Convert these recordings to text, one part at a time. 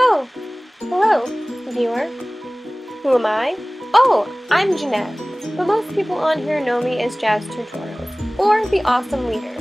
Oh, hello, viewer. Who am I? Oh, I'm Jeanette, but most people on here know me as Jazzed Tutorials, or the Awesome Leader,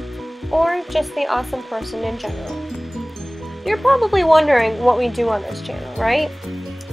or just the awesome person in general. You're probably wondering what we do on this channel, right?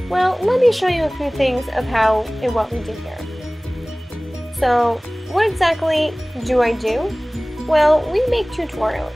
Well, let me show you a few things of how and what we do here. So, what exactly do I do? Well, we make tutorials.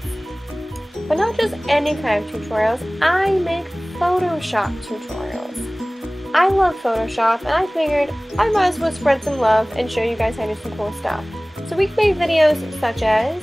But not just any kind of tutorials, I make Photoshop tutorials. I love Photoshop and I figured I might as well spread some love and show you guys how to do some cool stuff. So we've made videos such as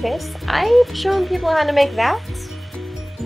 this. I've shown people how to make that.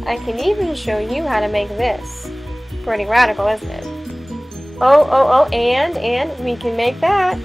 I can even show you how to make this. Pretty radical, isn't it? Oh, oh, oh, and, and we can make that.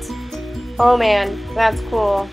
Oh man, that's cool.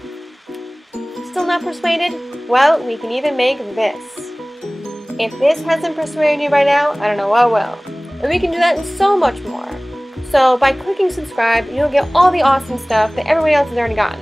Still not persuaded? Well, we can even make this. If this hasn't persuaded you by now, I don't know what will. And we can do that and so much more. So by clicking subscribe, you'll get all the awesome stuff that everybody else has already gotten.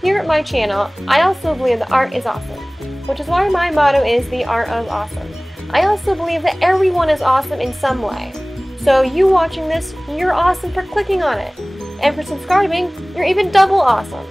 Here at my channel, I also believe that art is awesome, which is why my motto is the art of awesome. I also believe that everyone is awesome in some way. So you watching this, you're awesome for clicking on it. And for subscribing, you're even double awesome.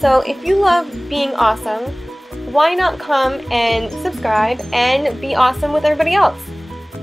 So if you love being awesome, why not come and subscribe and be awesome with everybody else?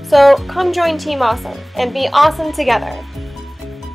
So come join Team Awesome and be awesome together.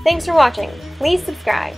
Thanks for watching. Please subscribe.